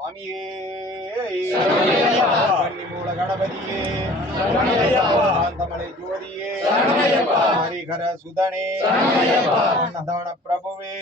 சுவாமியே. கன்னிமூல கணபதியே. காந்தமலை ஜோதியே. ஹரிகர சுதனே. அன்னதான பிரபுவே.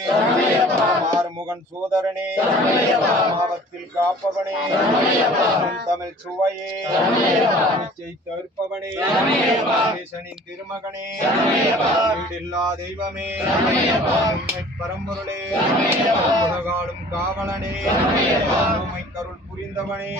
ஆறுமுகன் சோதரனே. மாவத்தில் காப்பவனே. தமிழ் சுவையே. இச்சை தவிர்ப்பவனே திருமகனே எல்லா தெய்வமே. உண்மை பரம்பொருளே. சரணமையப்பா. காவலனே. உண்மை கருள் புரிந்தவனே.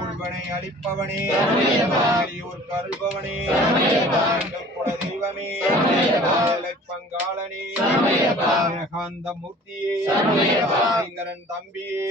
உள்வனை அளிப்பவனே. சரணமையப்பா. எளியோர் கருள்பவனே. எங்கள் குல தெய்வமே பங்காளனே. ஏகாந்த மூர்த்தியே. ஐங்கரன் தம்பியே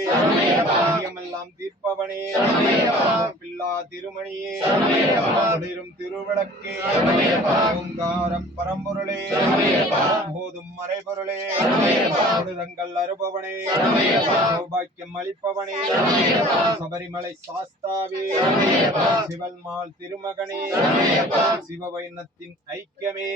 தீர்ப்பவனே. பில்லா திருமணியே சரணமையப்பா. ஓங்கார பரம்பொருளே. போதும் மறைபொருளே. பொழுதங்கள் அறுபவனே. சௌபாக்கியம் அளிப்பவனே. சபரிமலை சாஸ்தாவே. சிவல்மால் திருமகனே சரணமையப்பா. சிவவைணத்தின் ஐக்கியமே.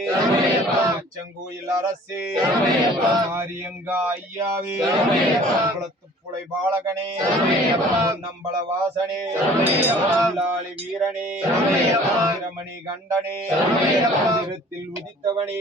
செங்கோயில் அரசே. மாரியங்கா ஐயாவே சரணமையப்பா. குளத்து புலை பாலகனே. நம்பள வாசனே வில்லாளி வீரனே. வீரமணி கண்டனே. திருத்தில் உதித்தவனே.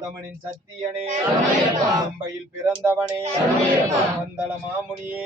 தமிழின் சத்தியனே. மும்பையில் பிறந்தவனே. வந்தள மாமுனியே.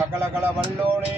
சகலகல வல்லோனே.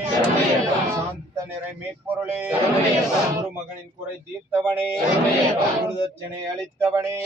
சாந்த நிறை மேற்பொருளே சரணமையப்பா. ஒரு மகனின் குறை தீர்த்தவனே. குருதட்சணை அளித்தவனே.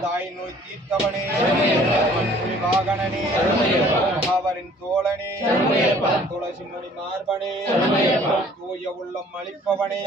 தாய் நோய் தீர்த்தவனே வாகனனே அவரின் தோழனே துளசி மணி மார்பனே தூய உள்ளம் அளிப்பவனே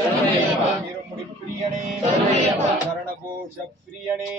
இருமுடி பிரியனே சரணமையப்பா. சரணகோஷ பிரியனே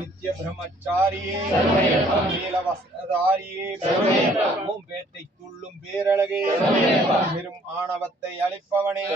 நித்திய பிரம்மச்சாரியே சரணமையப்பா. நீலவசதாரியே சரணமையப்பா. ஓம் வேட்டை துள்ளும் பேரழகே பெரும் ஆணவத்தை அளிப்பவனே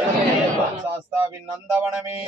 சாஸ்தாவின் நந்தவனமே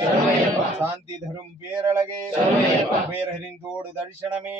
சாந்தி தரும் பேரழகே சரணமையப்பா. பேரறிந்தோடு தரிசனமே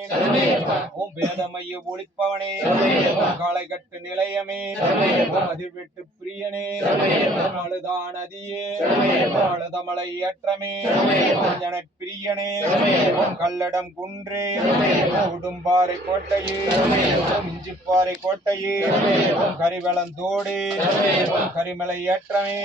ஓம் வேதமைய ஒளிப்பவனே காலைகட்டு நிலையமே. அதிர்விட்டு பிரியனே. சரணமையப்பா. அழுதா நதியே அழுதமலை ஏற்றமே. சரணமையப்பா. பிரியனே. கல்லடம் குன்றே. உடும்பாறை கோட்டையே. இஞ்சிப்பாறை கோட்டையே. சரணமையப்பா. கரிவளந்தோடு. கரிமலை ஏற்றமே.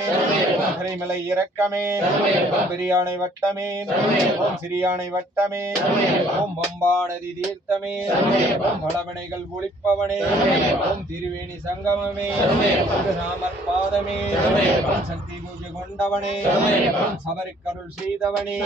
கரிமலை இறக்கமே பிரியாணை பெரியானை வட்டமே. சரணமையப்பா. சிறியானை வட்டமே. ஓம் பம்பா நதி தீர்த்தமே. ஓம் வளவினைகள். ஓம் திருவேணி சங்கமமே ராமர் பாதமே. ஓம் சக்தி பூஜை கொண்டவனே. ஓம் சபரிக்கருள் செய்தவனே.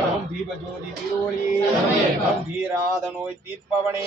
ஓம் தீபஜோதி திருவொளி சரணமையப்பா. ஓம் தீராத நோய் தீர்ப்பவனே.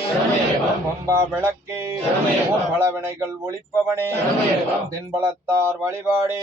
ஓம் பம்பா விளக்கே. ஓம் பலவினைகள் சரணமையப்பா. ஓம் தென்பலத்தார் வழிபாடே.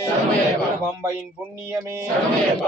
ஓம் பம்பையின் புண்ணியமே.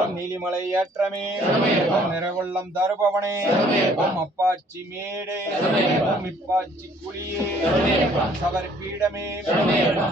ஓம் நீலிமலை ஏற்றமே. ஓம் நிறவெள்ளம் தருபவனே. ஓம் அப்பாச்சி மேடே சரணமையப்பா. குழியே சரணமையப்பா. பீடமே சரணமையப்பா.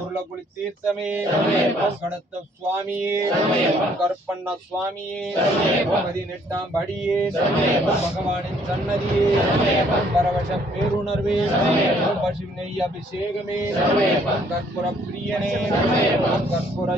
ஓம் தீர்த்தமே கடத்த சுவாமியே சரணமையப்பா. சுவாமியே பதினெட்டாம் படியே பகவானின் சன்னதியே பரவச பேருணர்வே சரணமையப்பா. அபிஷேகமே பிரியனே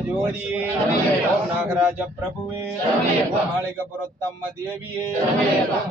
ஜோதியே நாகராஜ பிரபுவே மாளிகபுரத்தம்ம தேவியே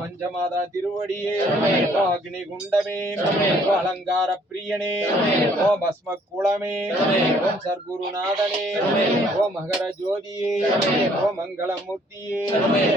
மஞ்சமாதா தேவி திருவடியே அக்னி குண்டமே அலங்கார பிரியனே சரணமையப்பா. ஓம் பஸ்ம குளமே ஓம் சர்க்குருநாதனே சரணமையப்பா. ஓம் மகர ஜோதியே சரணமையப்பா. ஓம் மங்களமூர்த்தியே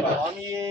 சுவாமியே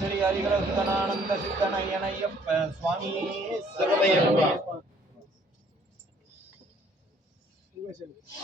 ஸ்ரீ ஹரிகர சுதனானந்த சித்தனையனையப்ப சுவாமியே சரணமையப்பா.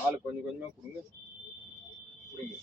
ஆளு கொஞ்சம் கொஞ்சமா கொடுங்க கொடுங்க